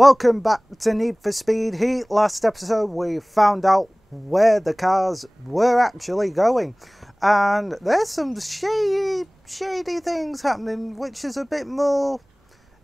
Welcome back to Need for Speed Heat. Last episode we found out where the cars were actually going. And there's some shady, shady things happening, which is a bit more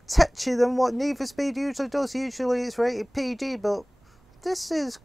touchy than what Need for Speed usually does. Usually it's rated PG, but this is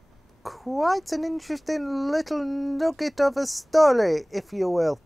quite an interesting little nugget of a story, if you will.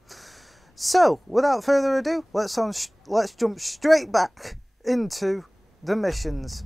So, without further ado, let's on let's jump straight back into the missions.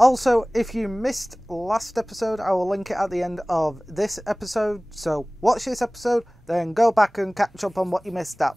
Also, if you missed last episode, I will link it at the end of this episode. So watch this episode, then go back and catch up on what you missed out.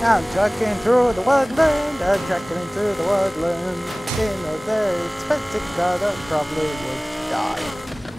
I'm trekking through the woodland, I'm trekking through the woodland in a very expensive car that probably would die.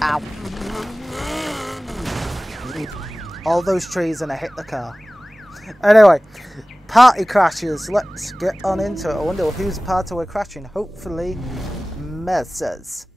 Ow. All those trees and I hit the car. Anyway, party crashes. Let's get on into it. I wonder whose party we're crashing. Hopefully, Mercer's.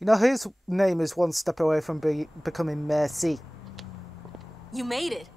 You know, his name is one step away from be becoming Mercy. You made it.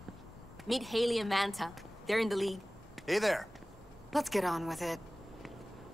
Meet Haley and Manta. They're in the league. Hey there. Let's get on with it.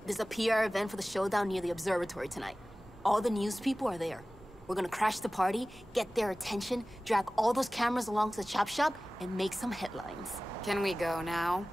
There's a PR event for the showdown near the observatory tonight. All the news people are there. We're gonna crash the party, get their attention, drag all those cameras along to the chop shop, and make some headlines. Can we go now?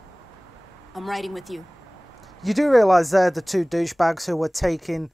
I'm riding with you. You do realise they're the two douchebags who were taking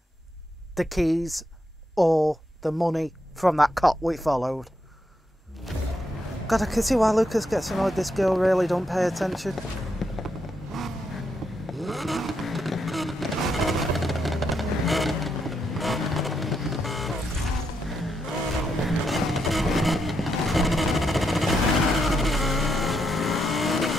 the keys or the money from that cop we followed. God, I can see why Lucas gets annoyed this girl really don't pay attention.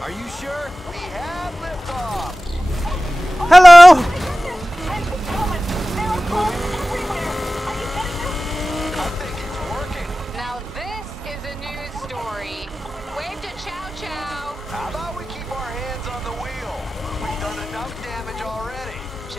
Are you sure? We have liftoff. Hello!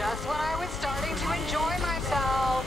Just when I was starting to enjoy myself.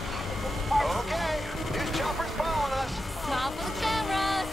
Okay. News chopper's following us. Smile for the cameras.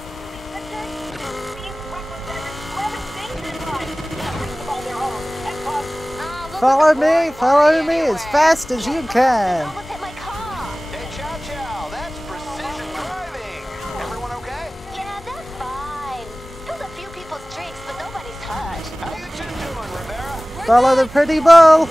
These representatives grabbing dangerous lines. First of all, their own. And plus, look at Follow me, follow me as fast as you can. Almost hit my car. Hey, Chow Chow. That's precision driving. Everyone okay? Yeah, that's fine. Spilled a few people's drinks, but nobody's hurt. How you two doing, Rivera? Follow the pretty bull.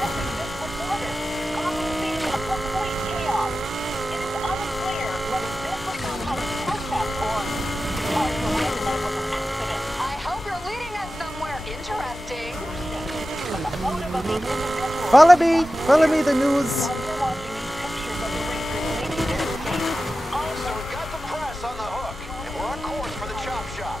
On course for the chop shop.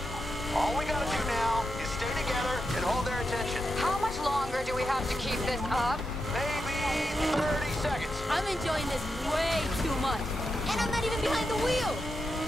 All we gotta do now is stay together and hold their attention. How much longer do we have to keep this up? Maybe 30 seconds. I'm enjoying this way too much. And I'm not even behind the wheel.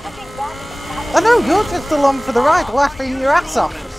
Looking back at I know, you're just along for the ride, laughing your ass off.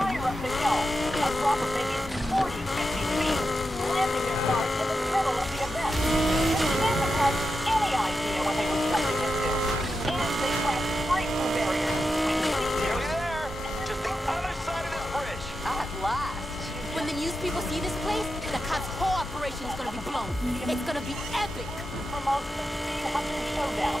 Is gonna be blown. It's gonna be epic. For the Speed Hunter showdown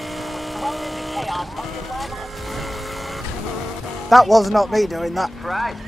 thrown into chaos under glamorous That was not me doing that. Cops?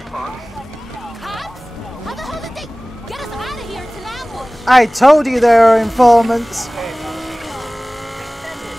How the hell did they get us out of here? It's an ambush. I told you there are informants. descended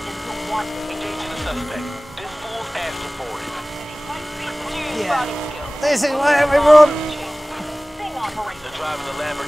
into one Engaging the suspect. This fool's asking for it. high-speed Yeah. This is where we run. sting operation. The driving the Lamborghini Huracan.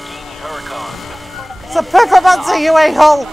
It's a peppermancy, you a-hole! Shoot,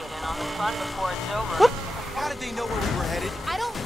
get in on the fun before it's over. How did they know where we were headed? I don't...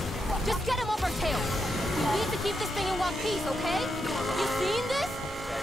Just get him off our tail. We need to keep this thing in one piece, okay? You seen this?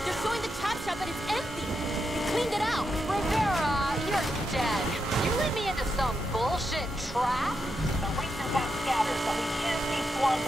They're showing the chop shop and it's empty. They cleaned it out. Rivera, you're uh, dead. You led me into some bullshit trap? The recent got scattered, so we can't see swans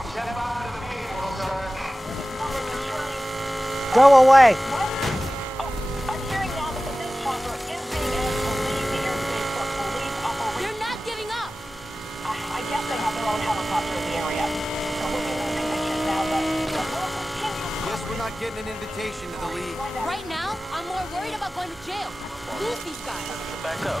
we're not getting an invitation to the League. Right now, I'm more worried about going to jail. Lose these guys. Back up.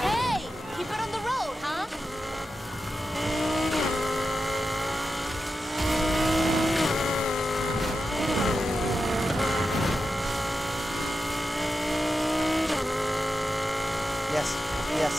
Hey! Keep it on the road, huh? Yes, yes.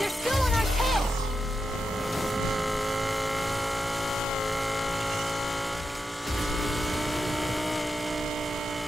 They're still on our tail.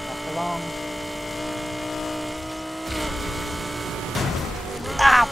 Not for long. Ow!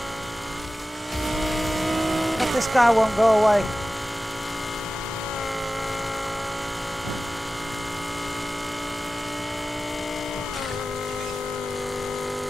But this guy won't go away.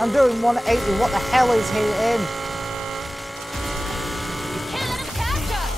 I'm doing 180. What the hell is he in? Can't let them catch us.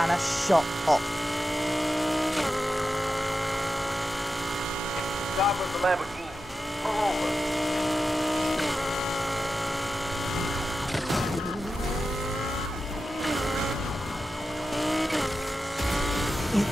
And a shot up. Stop with the Lamborghini. Pull over.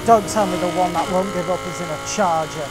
Don't tell me the one that won't give up is in a charger.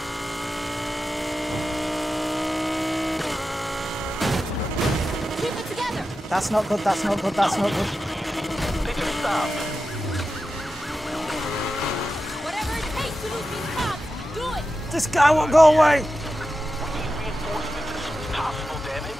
Keep it together. That's not good, that's not good, that's not good. They just stop. Whatever it takes to lose these cops, do it. This guy won't go away! We need reinforcements as soon as possible, damn it.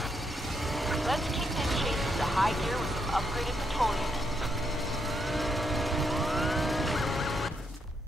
Let's keep this chase into high gear with some upgraded patrol units.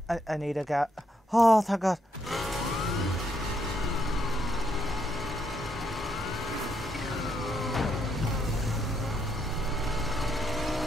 I, I need a guy. Oh, thank God.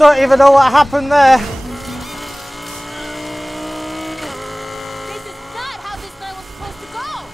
I don't even know what happened there. This is not how this night was supposed to go.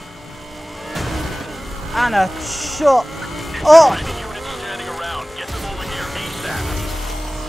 Anna, shut up. Units standing around. Get them over here ASAP.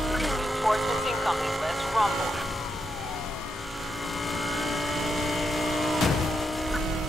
Reinforcements incoming. Let's rumble.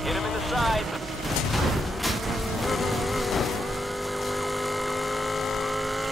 Hit him in the side.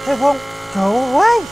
They won't go away.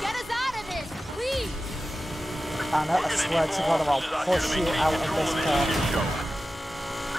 Get us out of this, please. Anna, I swear to God, I'll push you out of this car.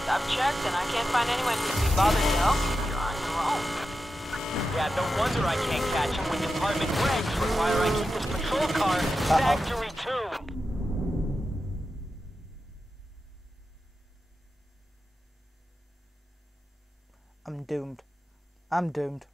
I've checked and I can't find anyone who'd be bothered to help you. You're on your own. Yeah, no wonder I can't catch him when department regs require I keep this patrol car factory tuned. I'm doomed. I'm doomed.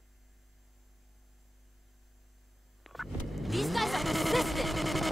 These guys are persistent.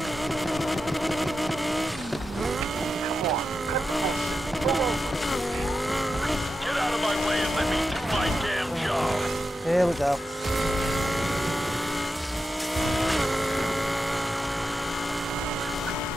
Here we go.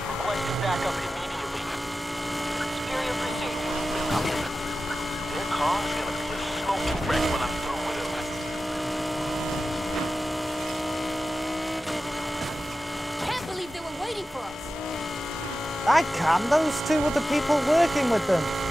Requesting backup immediately. Superior procedure. Their car's gonna be a smoking wreck when I'm through with him. Can't believe they were waiting for us. I can. Those two were the people working with them.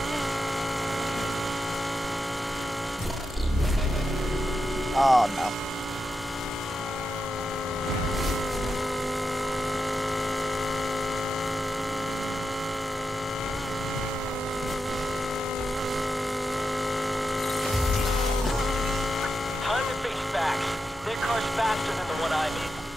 Oh, no. Time to face facts. Their car's faster than the one I'm.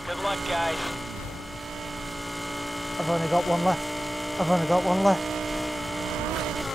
Good luck, guys. I've only got one left. I've only got one left.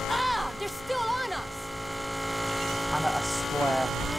Ah! They're still on us! Hannah, I swear.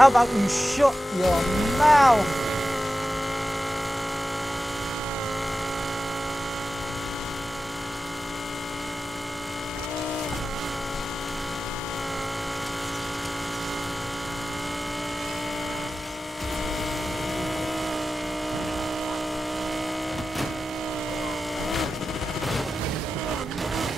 How about you shut your mouth?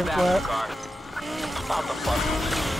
That didn't. About the fuck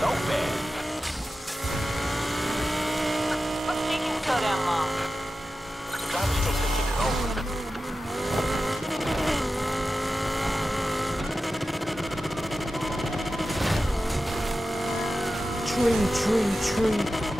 so bad. What's taking so damn long? The driver's still thinking it over. Tree, tree, tree.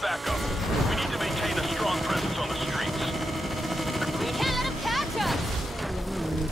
Backup. We need to maintain a strong presence on the streets. We can't let them catch us!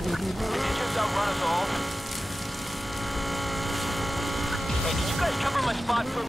Did you just outrun us all? Hey, can you guys cover my spot for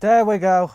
There we go.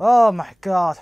Oh my god.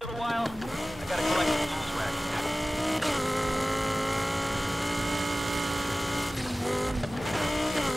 a little while? I gotta collect some juice rack. What a shit show. I'm ending this pursuit. Get back to patrol.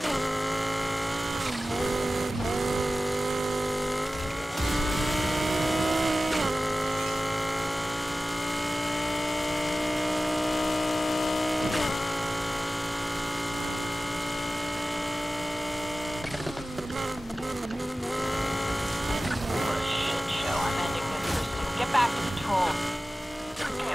Damn it. That was our shot at arresting this asshole.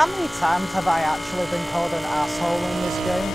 How many times have I actually been called an asshole in this game?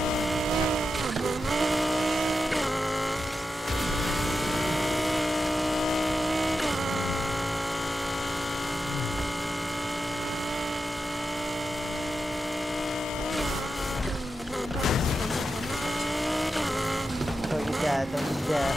Don't you dare, don't you dare.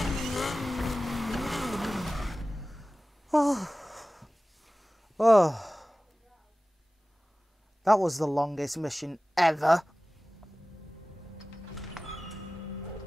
Oh. Oh. That was the longest mission ever.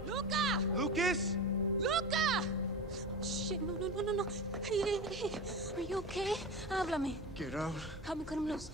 Luca! Lucas? Luca! Shit, no, no, no, no, no. Hey, hey, hey. Are you okay? Háblame. Get out. Help me cut him loose.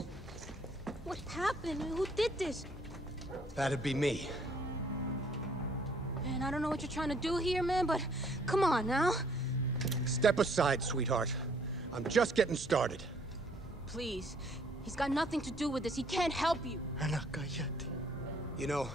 What happened? Who did this? That'd be me. Man, I don't know what you're trying to do here, man, but come on now. Step aside, sweetheart. I'm just getting started. Please. He's got nothing to do with this. He can't help you. You know,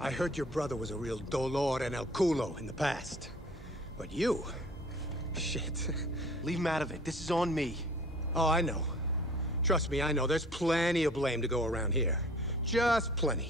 I heard your brother was a real dolor and el culo in the past. But you... Shit. Leave him out of it. This is on me. Oh, I know. Trust me, I know. There's plenty of blame to go around here. Just plenty.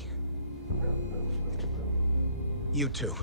You two.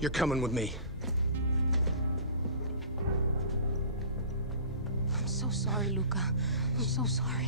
You're coming with me. I'm so sorry, Luca. I'm so sorry.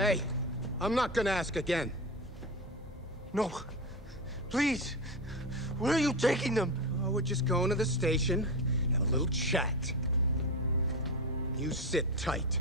Hey, I'm not gonna ask again. No. Please. Where are you taking them? Oh, we're just going to the station, have a little chat. You sit tight.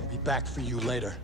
I'll be back for you later.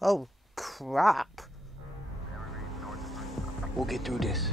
Oh, crap. We'll get through this.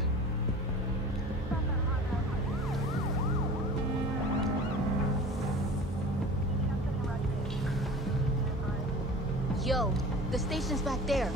Yo, the station's back there.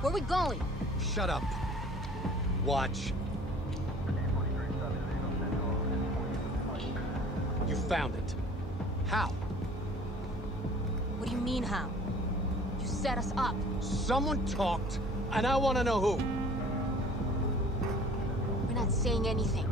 Where we going? Shut up. Watch. You found it. How? You mean, how? You set us up. Someone talked, and I want to know who. We're not saying anything.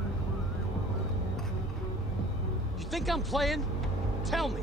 You think I'm playing? Tell me.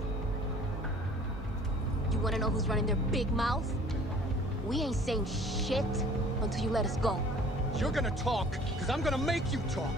You wanna know who's running their big mouth? We ain't saying shit until you let us go. You're gonna talk, because I'm gonna make you talk.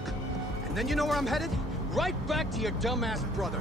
And then you know where I'm headed? Right back to your dumbass brother.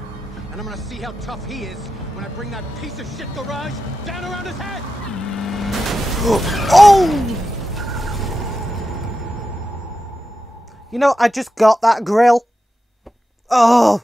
And I'm gonna see how tough he is when I bring that piece of shit garage down around his head! Oh! You know, I just got that grill. Oh!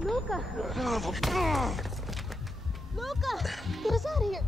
Luca! Luca! Get us out of here!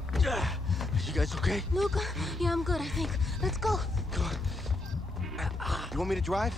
You guys okay? Luca? Yeah, I'm good, I think. Let's go. Uh, uh, you want me to drive?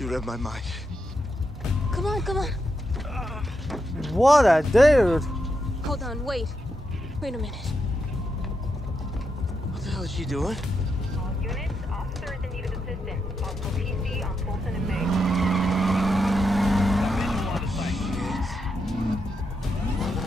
You read my mind. Come on, come on. What a dude! Hold on, wait. Wait a minute. What the hell is she doing? All units, officer is in need of assistance. Possible PC on Fulton and May.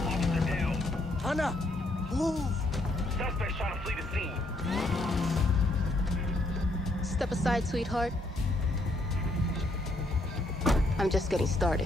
Officer down. Anna, move! Step aside, sweetheart. I'm just getting started.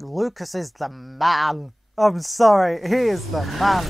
Lucas is the man. I'm sorry, he is the man.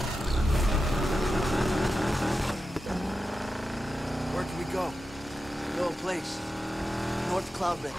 Where can we go? No place. North Cloud Bank.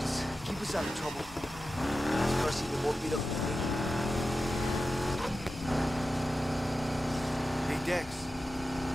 Just keep us out of trouble. This person even more beat up than me. Hey, Dex.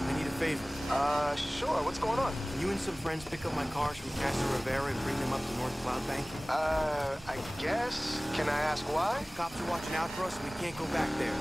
I need a favor. Uh, sure. What's going on? Can you and some friends pick up my cars from Casa Rivera and bring them up to North Cloud Bank? Uh, I guess. Can I ask why? Cops are watching out for us, and we can't go back there.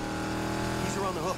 He's are on the hook.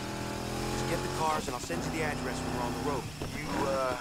Just get the cars, and I'll send you the address when we're on the road. You, uh,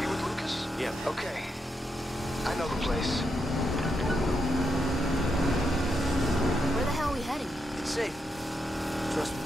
you with Lucas? Yeah. Okay. I know the place. Where the hell are we heading? It's safe. Trust me.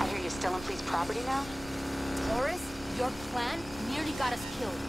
I hear you're still on police property now? Horace, your plan nearly got us killed.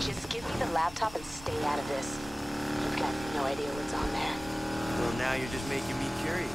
Just give me the laptop and stay out of this. You've got no idea what's on there. Well, now you're just making me curious.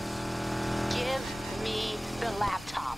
Give me the laptop.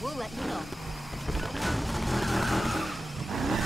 We'll let you know.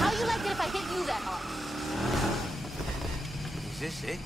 How you like it if I hit you that hard? Is this it?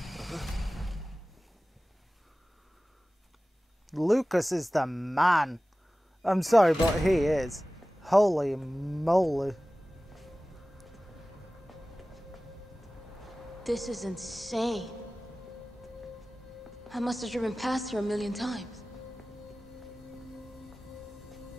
Lucas is the man. I'm sorry, but he is. Holy moly. This is insane. I must have driven past here a million times.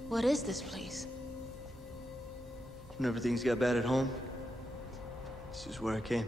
What is this place? Whenever things got bad at home, this is where I came.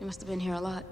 You must have been here a lot.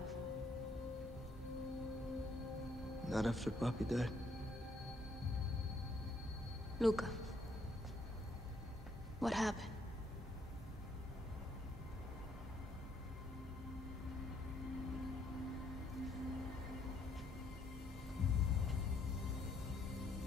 Not after Papi died. Luca. What happened?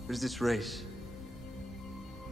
There's this race.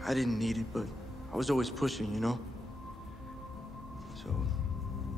I didn't need it, but I was always pushing, you know? So,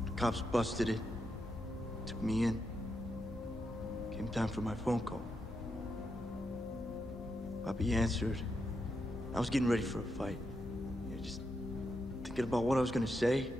the cops busted it, took me in. Came time for my phone call. Papi answered. I was getting ready for a fight. You know, just thinking about what I was gonna say.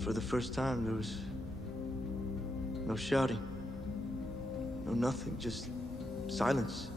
For the first time, there was no shouting. No nothing, just silence.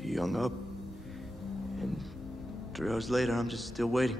He hung up. And three hours later, I'm just still waiting.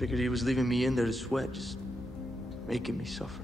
Figured he was leaving me in there to sweat, just making me suffer.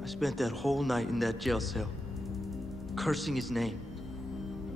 I spent that whole night in that jail cell, cursing his name,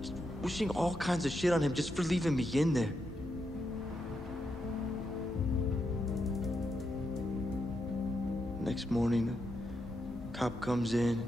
just wishing all kinds of shit on him just for leaving me in there. Next morning, the cop comes in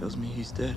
tells me he's dead.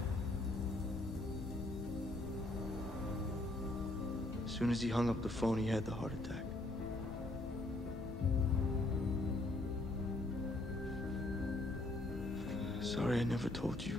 As soon as he hung up the phone, he had the heart attack. Sorry I never told you.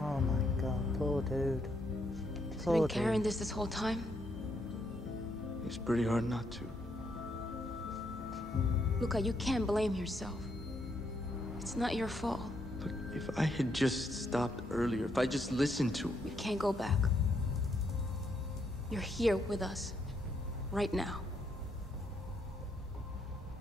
Oh my god, poor dude. You've Poor been dude. carrying this this whole time? It's pretty hard not to. Luca, you can't blame yourself. It's not your fault. Look, if I had just stopped earlier, if I just listened to him, You can't go back. You're here with us. Right now.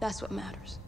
That's what matters.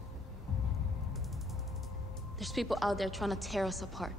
There's people out there trying to tear us apart.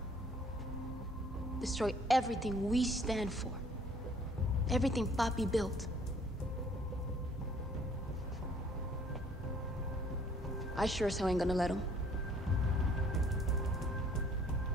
Destroy everything we stand for. Everything Papi built. I sure as hell ain't gonna let him.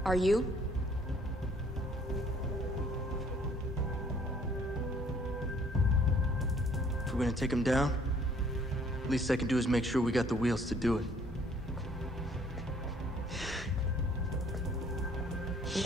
Are you? We're gonna take him down, least I can do is make sure we got the wheels to do it. Yeah.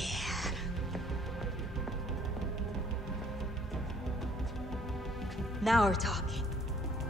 Now we're talking.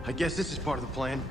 I guess this is part of the plan.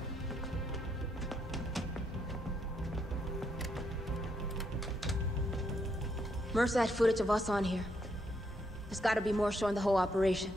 Mercer had footage of us on here. There's gotta be more showing the whole operation.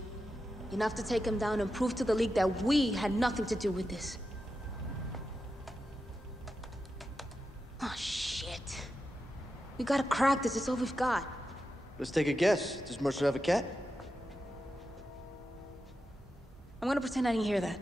Enough to take him down and prove to the League that we had nothing to do with this. Oh, shit. We gotta crack this, it's all we've got. Let's take a guess. Does Mercer have a cat? I'm gonna pretend I didn't hear that.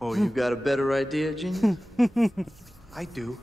Oh, you got a better idea, Genius? I do.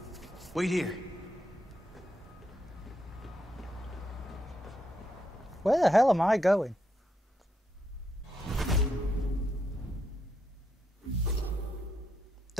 Wait here. Where the hell am I going?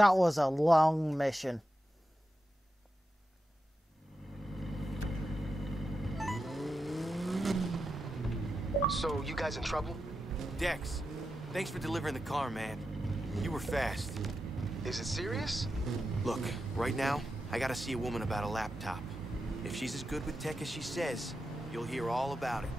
That was a long mission. So, you guys in trouble? Dex, thanks for delivering the car, man. You were fast. Is it serious? Look, right now, I gotta see a woman about a laptop. If she's as good with tech as she says, you'll hear all about it.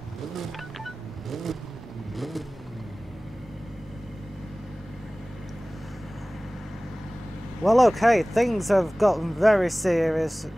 Well, okay, things have gotten very serious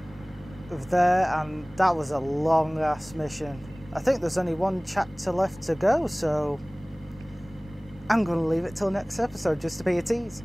there, and that was a long ass mission. I think there's only one chapter left to go, so I'm going to leave it till next episode just to be a tease.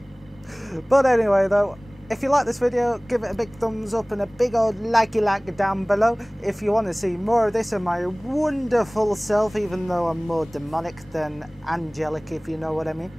But anyway, though, if you like this video, give it a big thumbs up and a big old likey like down below. If you want to see more of this and my wonderful self, even though I'm more demonic than angelic, if you know what I mean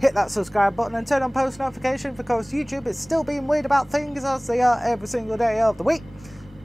hit that subscribe button and turn on post notification because YouTube is still being weird about things as they are every single day of the week.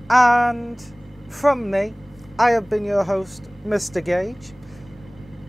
And from me, I have been your host, Mr. Gauge,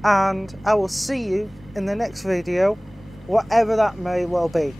and I will see you in the next video, whatever that may well be.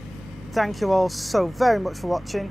Thank you all so very much for watching.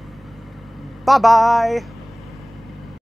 Bye bye.